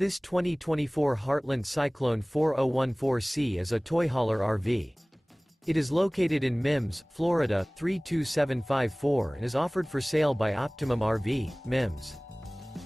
This 2024 Heartland Cyclone 4014C is a toy hauler RV. It is located in Mims, Florida, 32754 and is offered for sale by Optimum RV, Mims.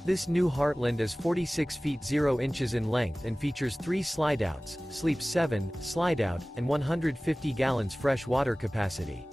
This new Heartland is 46 feet 0 inches in length and features three slide-outs, sleeps 7, slide-out, and 150 gallons fresh water capacity.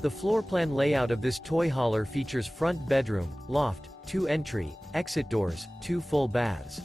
The floor plan layout of this toy hauler features front bedroom, loft, two entry, exit doors, two full baths.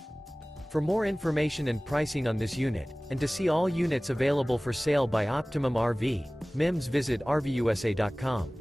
For more information and pricing on this unit, and to see all units available for sale by Optimum RV, MIMS visit RVUSA.com.